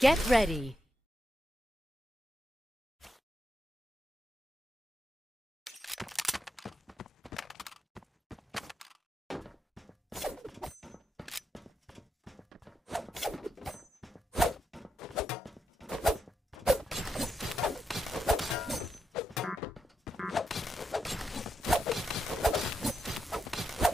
Get ready.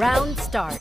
Round start.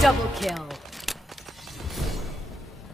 Double kill.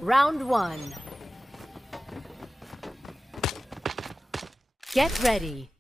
Round won. Get ready.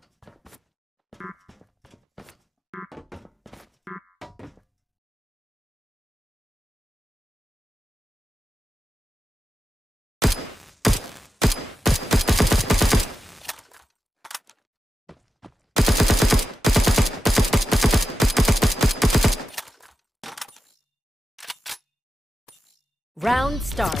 Round start.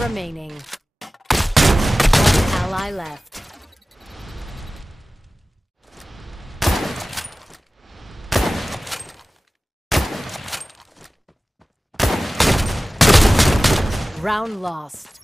Remaining. Ally left. Round lost.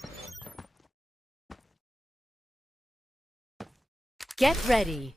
Get ready.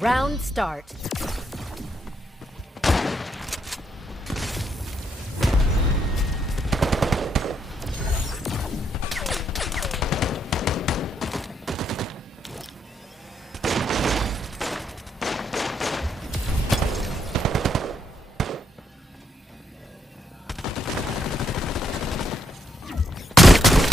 Round start.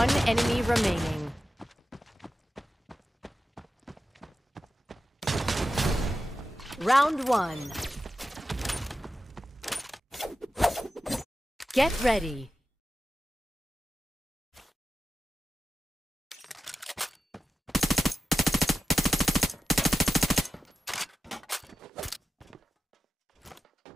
One enemy remaining. Round won. Get ready.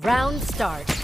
Round start.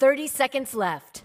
30 seconds left.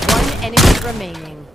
One enemy remaining.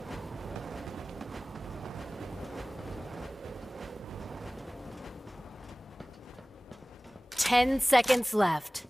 Ten seconds left.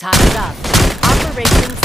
Time's up. Operations.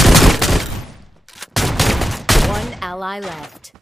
One ally left.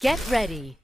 Get ready.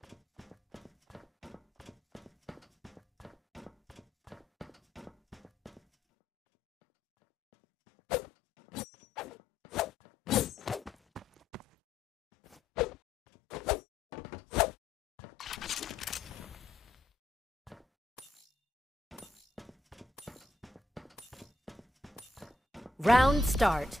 Round start.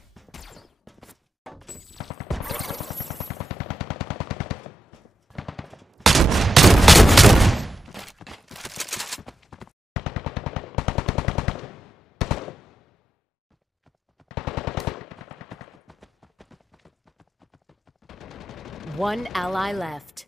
One ally left.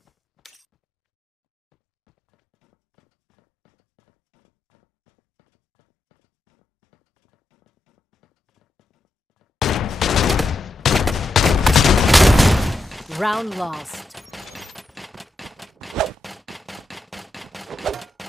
Round lost.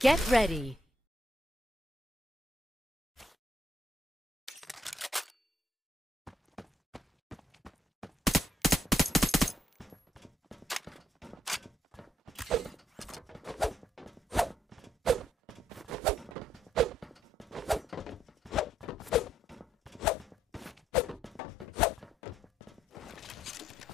Get ready.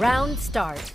Round start.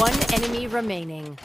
One enemy remaining.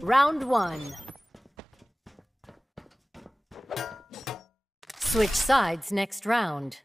Round won. Switch sides next round.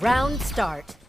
Round start.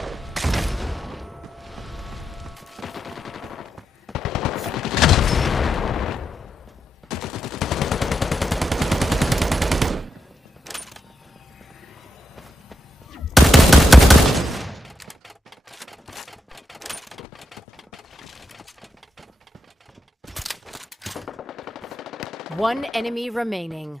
One enemy remaining.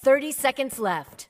Thirty seconds left.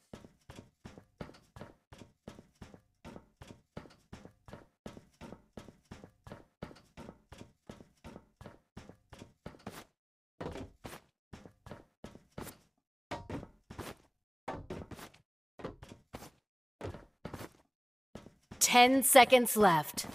10 seconds left.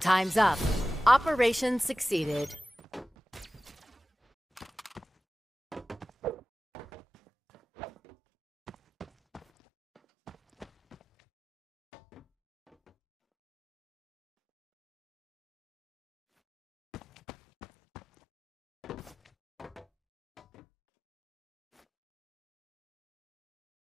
Time's up. Operation succeeded.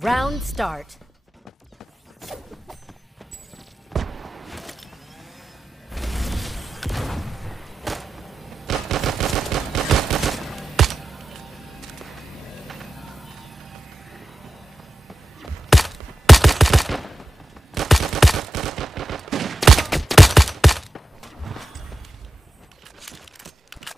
Round start.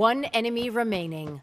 One enemy remaining.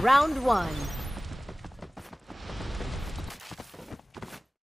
Round won.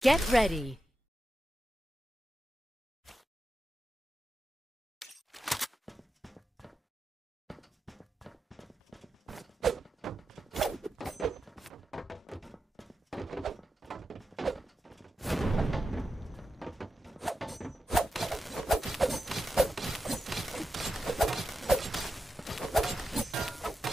Get ready.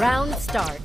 Round start.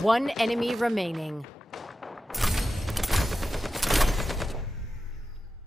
One enemy remaining.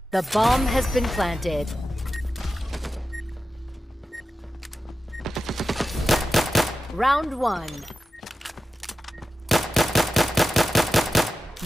The bomb has been planted. Round won.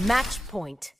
Match point.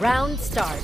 Round start.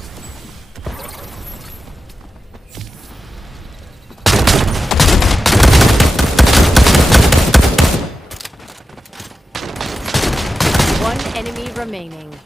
One enemy remaining.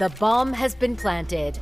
The bomb has been planted.